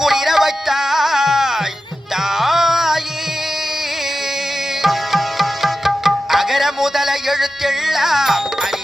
குளிர வைத்தாய் தாயே. அகர முதல எழுத்தெல்லாம் அறி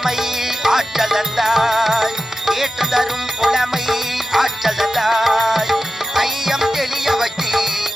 புலமை ஆற்றல் தந்தாய் ஏற்று தரும் புலமை ஆற்றல் தந்தாய் ஐயம் தெளிய வச்சி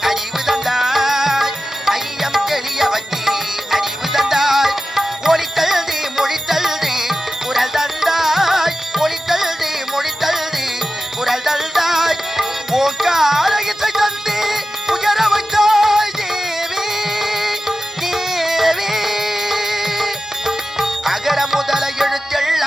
அறிவு தந்தாய். ஐயம் தெளிய வச்சி அறிவு தந்தாய். ஒளித்தல்தி மொழித்தல்தி குரல் தந்தாய். ஒளித்தல்தி மொழித்தல்தி குரல் தந்தாய். போக்கால்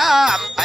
I'm